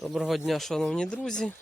Доброго дня, шановні друзі.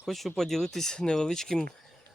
Хочу поділитись невеличким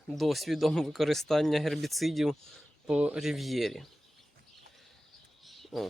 досвідом використання гербіцидів по рів'єрі.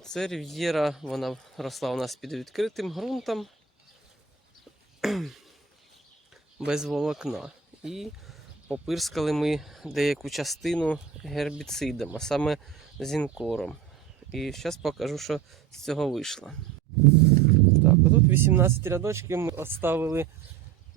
Це рів'єра, вона росла у нас під відкритим ґрунтом без волокна. І попирскали ми деяку частину гербіцидом, а саме зінкором. І зараз покажу, що з цього вийшло. Отут 18 рядочків ми оставили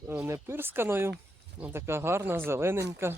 е, непирсканою. Ось така гарна, зелененька.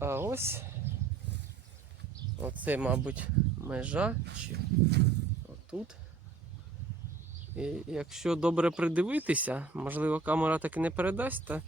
А ось оце, мабуть, межа чи отут. І якщо добре придивитися, можливо, камера так і не передасть, та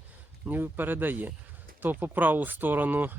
ніби передає, то по праву сторону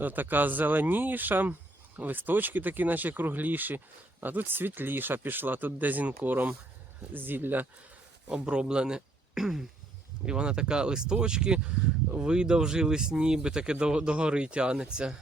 е, така зеленіша, листочки такі, наче кругліші. А тут світліша пішла, тут дезінкором зілля оброблене. І вона така листочки видовжились, ніби таке до, догори тянеться.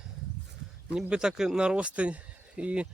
Ніби так нарости і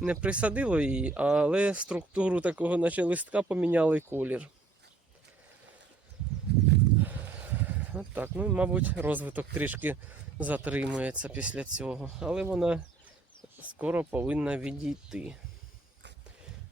не присадило її, але структуру такого, наче листка поміняли колір. От так, ну, мабуть, розвиток трішки затримується після цього, але вона скоро повинна відійти.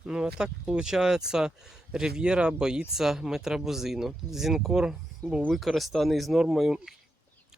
Ну, а так, виходить, Рів'єра боїться метрабузину. Зінкор був використаний з нормою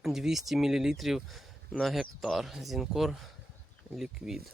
200 мл на гектар. Зінкор ліквід.